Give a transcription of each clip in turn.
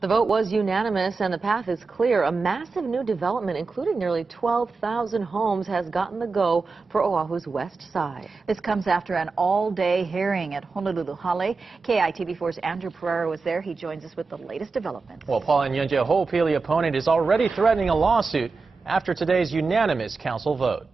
The vote was unanimous and the path is clear. A massive new development, including nearly 12,000 homes, has gotten the go for Oahu's west side. This comes after an all-day hearing at Honolulu Hale. KITV4's Andrew Pereira was there. He joins us with the latest developments. Well, Paul and Yunji, a Ho'opili opponent is already threatening a lawsuit after today's unanimous council vote.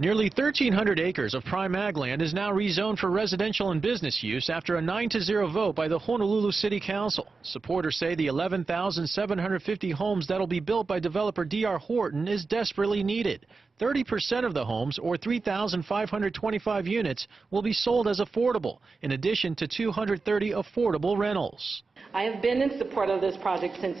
Nearly 1,300 acres of prime ag land is now rezoned for residential and business use after a 9-0 vote by the Honolulu City Council. Supporters say the 11,750 homes that'll be built by developer D.R. Horton is desperately needed. 30% of the homes, or 3,525 units, will be sold as affordable, in addition to 230 affordable rentals. I have been in support of this project since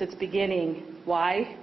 its beginning. Why?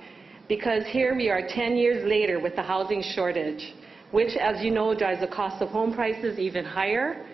Because here we are 10 years later with the housing shortage which, as you know, drives the cost of home prices even higher,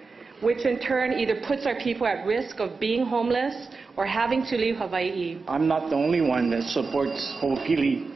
which in turn either puts our people at risk of being homeless or having to leave Hawaii. I'm not the only one that supports Ho'opili.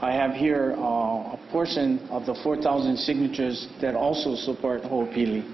I have here uh, a portion of the 4,000 signatures that also support Ho'opili.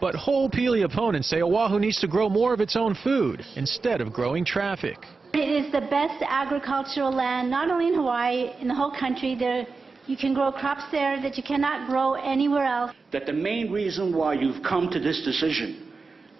But Ho'opili opponents say Oahu needs to grow more of its own food instead of growing traffic. It is the best agricultural land, not only in Hawaii, in the whole country. There you can grow crops there that you cannot grow anywhere else. That the main reason why you've come to this decision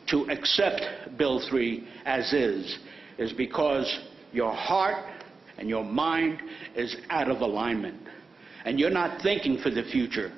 to accept Bill 3 as is, is because your heart and your mind is out of alignment. And you're not thinking for the future.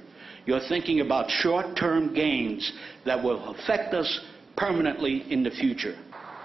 You're thinking about short-term gains that will affect us permanently in the future.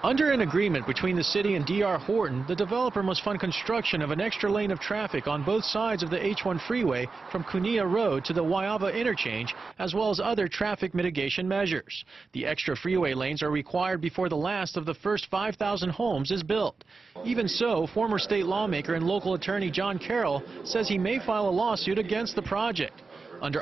Under an agreement between the city and D.R. Horton, the developer must fund construction of an extra lane of traffic on both sides of the H1 freeway from Kunia Road to the Waiawa interchange, as well as other traffic mitigation measures. The extra freeway lanes are required before the last of the first 5,000 homes is built. Even so, former state lawmaker and local attorney John Carroll says he may file a lawsuit against the project. Under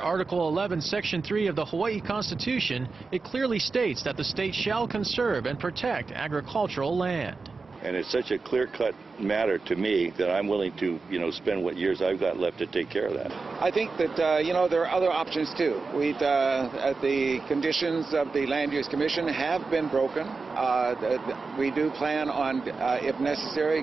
Article 11, Section 3 of the Hawaii Constitution, it clearly states that the state shall conserve and protect agricultural land. And it's such a clear-cut matter to me that I'm willing to, you know, spend what years I've got left to take care of that. I think that, uh, you know, there are other options too. We, uh, the conditions of the Land Use Commission have been broken. Uh, we do plan on, uh, if necessary,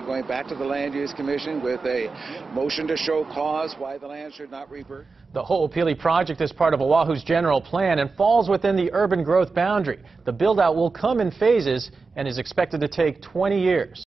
going back to the Land Use Commission with a motion to show cause why the land should not revert. The Ho'opili project is part of Oahu's general plan and falls within the urban growth boundary. The build-out will come in phases and is expected to take 20 years.